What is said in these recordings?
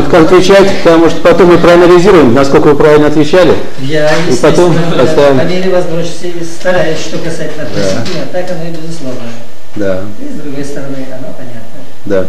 тут как отвечать, потому что потом мы проанализируем, насколько вы правильно отвечали. Я, И потом поставим. по мере возможности стараюсь, что касательно Да. а так оно и безусловно. Да, И с другой стороны, оно понятно. да.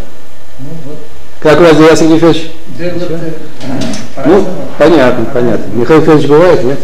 Ну вот, Как у вас дела, Сергей Федорович? да вот э, Ну, понятно, понятно. Михаил Федорович бывает, нет?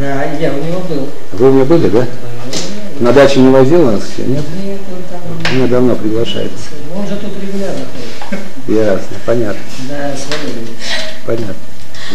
Да, я у него был. Вы у меня были, да? На даче не возил нас? Нет? Нет, он там... Меня давно приглашает. Он же тут регулярно ходит. Ясно, понятно, Да, с Валерией. понятно,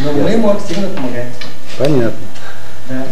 Но мы ему активно помогаем. понятно. Да.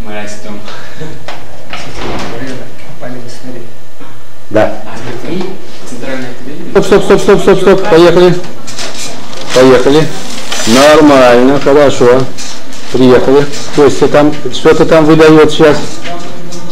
Мы растем. Да. А ты центральная телевидение? Стоп, стоп, стоп, стоп, стоп, стоп. Поехали. Поехали. Нормально, хорошо. Приехали. Костя там, что-то там выдает сейчас.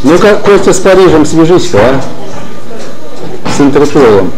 Ну-ка, Костя с Парижем свяжись-ка, а? С Интерполом.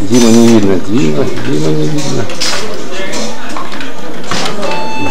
Дима не видно. Дима, Дима не видно.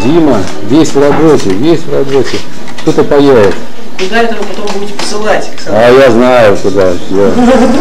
Дима, весь в работе, весь в работе. Кто-то поедет. Куда это вы потом будете посылать, Александр? А я знаю куда. Да,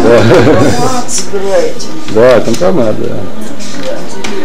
да. собираете. Да, компромат, да.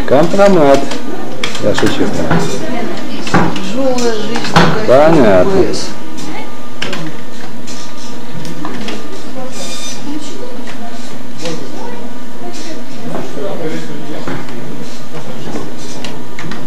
Компромат. Я шучу. Тяжелая жизнь такая. Понятно.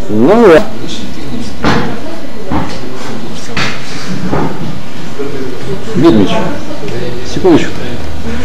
Ну да. Дмитрич, секундочку.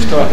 Что?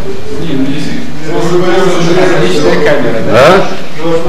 Камера, да? А?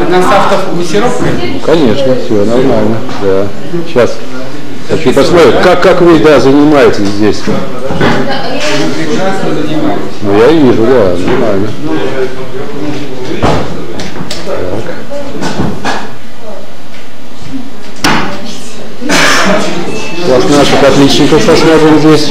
Она с автофокусировкой? Ну, конечно, все нормально. Да. Сейчас. Хочу посмотреть, как, как вы да, занимаетесь здесь. Ну, я вижу, да, нормально. Так. Сейчас наших отличников посмотрим здесь.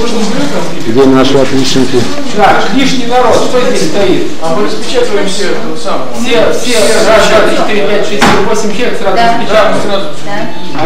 Где наши отличники? Так, лишний народ, что здесь стоит? А мы распечатываем все это самое. Все, все, раз, два, три, четыре, пять, шесть, семь, восемь человек сразу Да, распечатаны. мы сразу.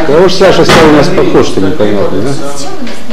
Кого же Саша стал у нас похож-то непонятно, да?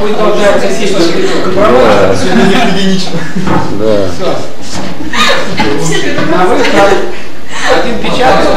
Пусть должна сесть на Да. Да. На выход. Один печатает,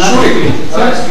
Шурик,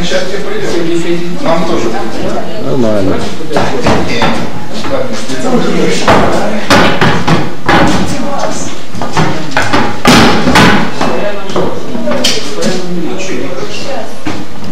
Сейчас тебе придем. Нам тоже. Нормально.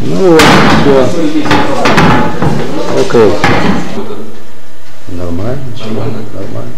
Ну вот, все. Окей. Нормально, нормально, нормально.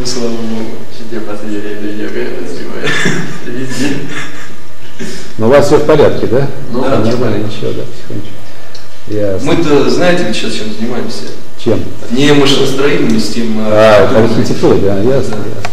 Ну, слава богу, тебе последнее время йога снимает. Везде. Но у вас все в порядке, да? Ну, А, да, нормально, ничего, да, потихонечку. Ясно. Мы-то, знаете ли, сейчас чем занимаемся? Чем? Не машиностроением, с тем... А, архитектура, да, ясно, ясно.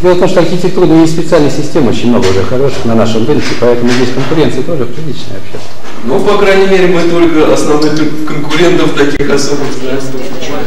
Дело в том, что архитектура есть специальных систем очень много уже хороших на нашем рынке, поэтому здесь конкуренция тоже приличная вообще. Ну, по крайней мере, мы только основных конкурентов таких особых знаем.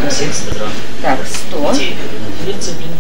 всех стран. Так, 100.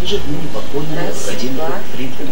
Принадлежит ныне покойному Раз, академику Фридриху,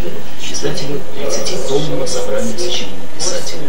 издателю 30-томного собрания сочинений писателя.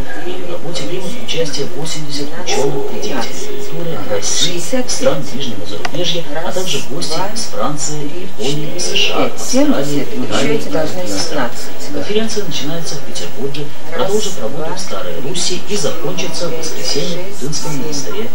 В работе примут участие 80 ученых и деятелей культуры России, 63. стран ближнего зарубежья, а также гости из Франции, Японии, США, Австралии, 70, еще Италии и. 16. Конференция начинается в Петербурге, продолжит работу в Старой Руси и закончится в воскресенье в Тынском монастыре.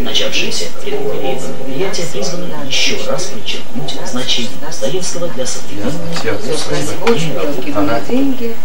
Начавшееся юбилейное мероприятие призвано еще раз подчеркнуть значение Достоевского для современной были деньги.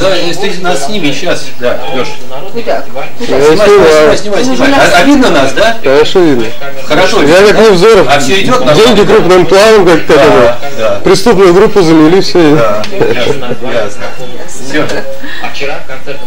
Да, если нас сними сейчас. Да, Леш. Куда? Снимай, снимай, снимай, снимай. А, а видно нас, да? Хорошо видно. Хорошо. Я видно. как Невзоров. А все идет? Деньги крупным планом как-то. Да. Преступную группу замели, все. Да, ясно, ясно. Все.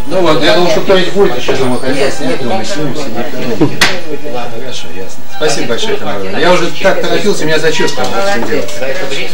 Ну вот, я думал, что кто-нибудь будет еще думал, хотел снять, думаю, снимем, сидим. Хорошо, ясно. Спасибо большое, Тамара. Я уже так торопился, у меня в общем, дело.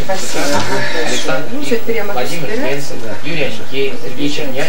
Спасибо. Что, я могу собирать? Юрий Аникеев, Сергей Черняк,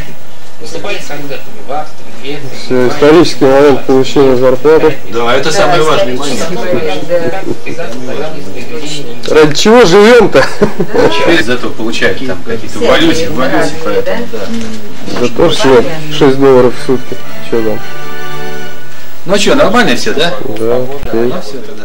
Выступали с концертами в Австрии, Греции. Все, исторический момент получения зарплаты. Да, это самый важный момент. Ради чего живем-то? Теперь из этого получают там какие-то в валюте, в валюте, поэтому, да. Да тоже всего 6 долларов в сутки. Что там? Ну что, нормально все, да? Да. Ну все тогда.